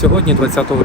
Сьогодні, 20 лютого,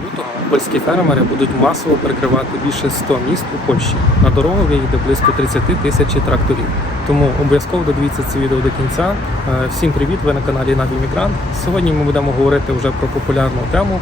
польські фермери будуть масово перекривати більше 100 міст у Польщі. На дорогу виїде близько 30 тисяч тракторів. Тому обов'язково додивіться це відео до кінця. Е, Всім привіт! Ви на каналі Навімігрант. Сьогодні ми будемо говорити вже про популярну тему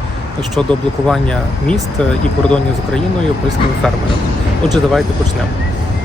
щодо блокування міст е, і кордонів з Україною польськими фермерами. Отже, давайте почнемо.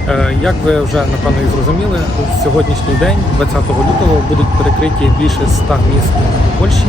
Е, Як ви вже напевно і зрозуміли, в сьогоднішній день, 20 лютого, будуть перекриті більше 100 міст у Польщі,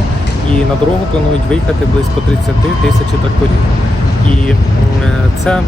і на дорогу планують виїхати близько 30 тисяч тракторів. І це е,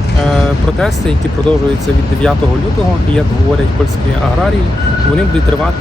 протести, які продовжуються від 9 лютого, і як говорять польські аграрії, вони будуть тривати.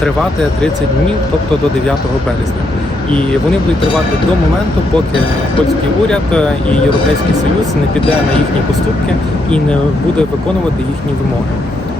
Тривати 30 днів, тобто до 9 березня, і вони будуть тривати до моменту, поки польський уряд е, і Європейський Союз не піде на їхні поступки і не буде виконувати їхні вимоги.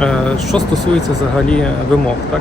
Е, Що стосується взагалі вимог, так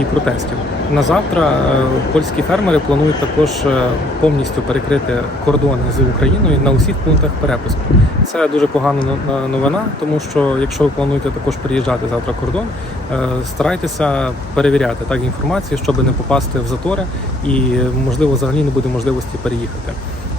і протестів, на завтра е, польські фермери планують також е, повністю перекрити кордони з Україною на усіх пунктах перепуску. Це дуже погана новина, тому що якщо ви плануєте також переїжджати завтра кордон, е, старайтеся перевіряти так інформацію, щоб не попасти в затори і можливо взагалі не буде можливості переїхати.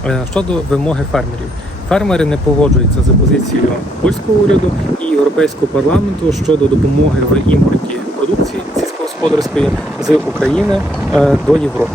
Е, Щодо вимоги фермерів, фермери не погоджуються з позицією польського уряду і європейського парламенту щодо допомоги в імпорті продукції сільськогосподарської з України е, до Європи.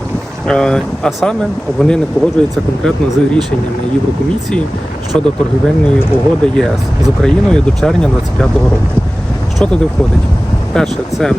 Е, А саме вони не погоджуються конкретно з рішеннями Єврокомісії щодо торгівельної угоди єС з Україною до червня 2025 року. Що туди входить? Перше, це е,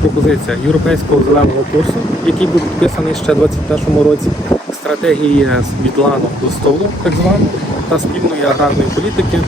пропозиція європейського зеленого курсу, який був підписаний ще у 2021 році, стратегії ЄС від лану до столу, так звано, та спільної аграрної політики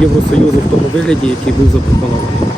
Євросоюзу в тому вигляді, який був запропонований.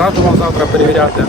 Раджу вам завтра перевіряти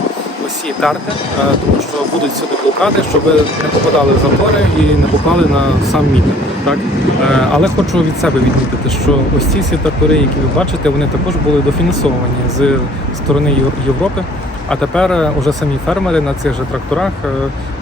усі карти, е, тому що будуть сюди блокади, щоб не попадали в затори і не попали на сам мітинг. Так? Е, Але хочу від себе відмітити, що ось ці всі трактори, які ви бачите, вони також були дофінансовані з сторони Європи. А тепер е, уже самі фермери на цих же тракторах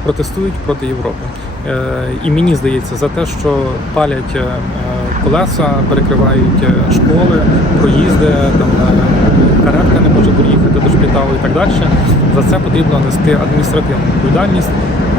протестують проти Європи. І мені здається, за те, що палять колеса, перекривають школи, проїзди, там каретка не може доїхати до шпиталу і так далі. За це потрібно нести адміністративну відповідальність.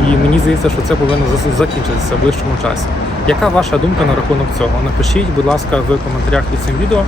І мені здається, що це повинно закінчитися в ближчому часі. Яка ваша думка на рахунок цього? Напишіть, будь ласка, в коментарях під цим відео.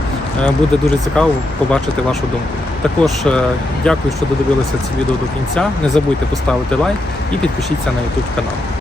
Е, Буде дуже цікаво побачити вашу думку. Також е, дякую, що додивилися це відео до кінця. Не забудьте поставити лайк і підпишіться на YouTube канал.